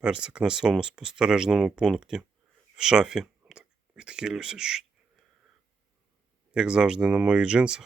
Персик на своєму спостережному пункті в шафі. Так, відхилюся. Як завжди на моїх джинсах.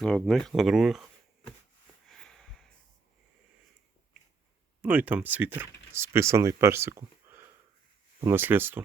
На одних, на других. Ну і там світер, списаний персиком. По наслідству.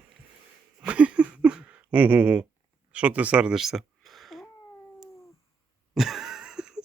Угу. Що ти сердишся?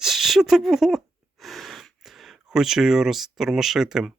Що то було? Хочу його розтормошити,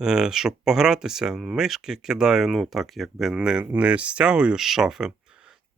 е, щоб погратися. Мишки кидаю, ну так, якби не, не стягую з шафи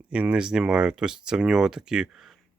і не знімаю. Тобто це в нього такі,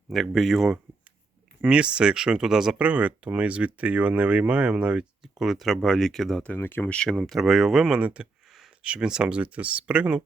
якби його місце, якщо він туди запригує, то ми звідти його не виймаємо, навіть коли треба алі кидати. Ну, Якимось чином треба його виманити, щоб він сам звідти спригнув.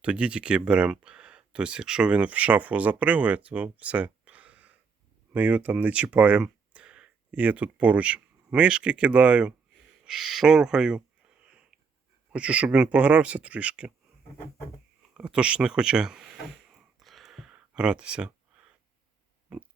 Тоді тільки беремо. Тобто, якщо він в шафу запригує, то все. Ми його там не чіпаємо. І я тут поруч мишки кидаю, шорхаю. Хочу, щоб він погрався трішки. А то ж не хоче гратися.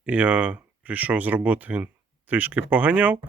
Я прийшов з роботи, він трішки поганяв,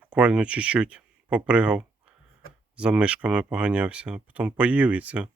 буквально чуть-чуть попригав, за мишками поганявся, а потім поїв і це в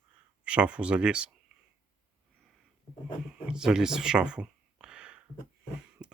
шафу заліз. Заліз в шафу.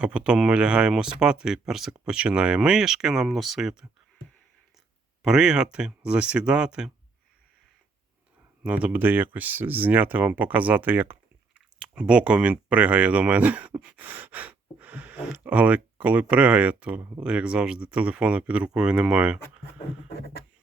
А потім ми лягаємо спати, і персик починає мишки нам носити, пригати, засідати. Надо буде якось зняти вам, показати, як боком він пригає до мене. Але коли пригає, то, як завжди, телефона під рукою немає.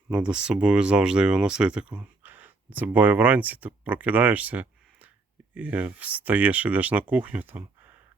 Надо з собою завжди його носити. Це буває вранці, ти прокидаєшся і встаєш, ідеш на кухню, там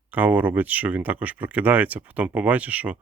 каву робить, що він також прокидається, потім побачиш, що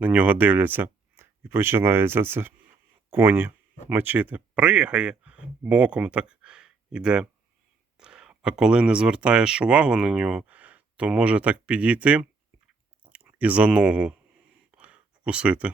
на нього дивляться, і починається це коні мочити. Пригає боком так іде. А коли не звертаєш увагу на нього, то може так підійти і за ногу вкусити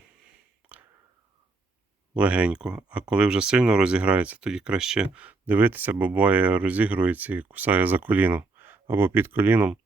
легенько. А коли вже сильно розіграється, тоді краще дивитися, бо буває розігрується і кусає за коліно або під коліном,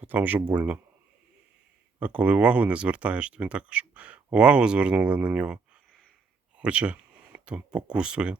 то там вже больно. А коли увагу не звертаєш, то він так, щоб увагу звернули на нього, хоче, то покусує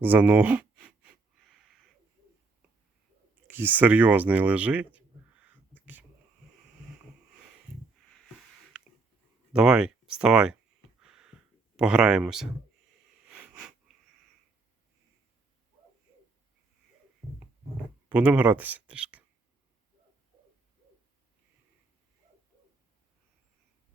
за ногу. Такий серйозний лежить. Давай, вставай. Пограємося. Будемо гратися трішки.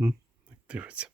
М, Так дивиться.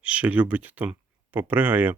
Ще любить там попригає,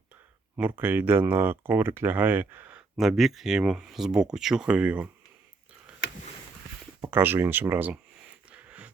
муркає, йде на коврик, лягає на бік, я йому збоку чухаю його. Покажу іншим разом.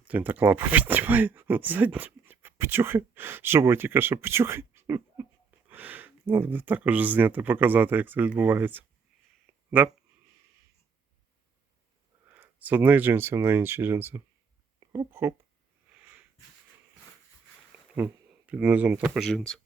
То він так лапу піднімає задню. Почухай. Животика ще почухай. Надо також зняти, показати, як це відбувається. Да? З одних джинсів на інші джинси. Хоп-хоп. Під низом також джинси.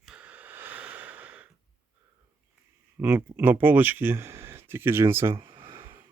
Ну, На полочки тільки джинси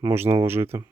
можна ложити.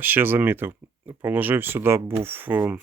Ще замітив. Положив сюди був е,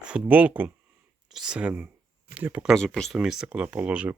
футболку. Все. Я показую просто місце, куди положив.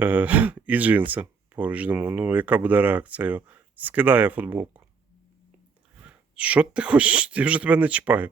Е, і джинси. Поруч думаю, ну яка буде реакція? Скидає футболку. Що ти хочеш? Я вже тебе не чіпаю.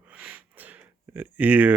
І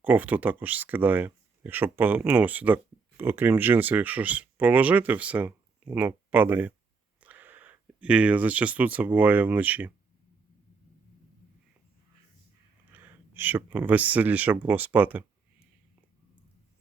кофту також скидає. Якщо ну, сюди, окрім джинсів, якщо щось положити, все, воно падає. І зачасту це буває вночі. Щоб веселіше було спати.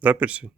Да, Персі?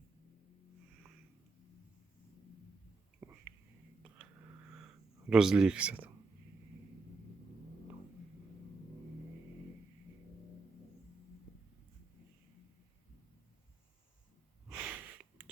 Розлігся там.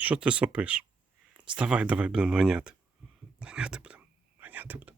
Що ти сопиш? Вставай, давай будемо ганяти. Ганяти будемо. Ганяти будемо.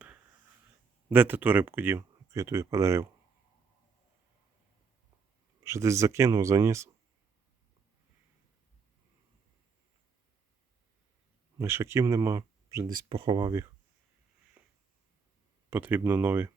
Де ти ту рибку їв, яку я тобі подарив? Вже десь закинув, заніс. Мишаків нема. Вже десь поховав їх. Потрібно нові.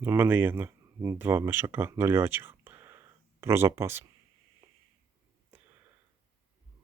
У мене є два мишака нольочих про запас.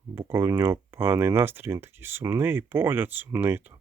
Бо коли в нього поганий настрій, він такий сумний, погляд сумний, то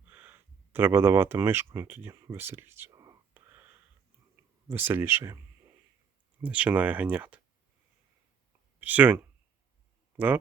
треба давати мишку, і тоді веселіться. Веселіше. Починає ганяти. Сьонь. Да?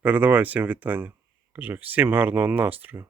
Передавай всім вітання. Каже, всім гарного настрою.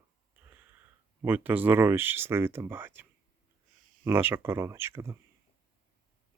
Будьте здорові, щасливі та багаті. Наша короночка, да?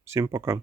Всім пока.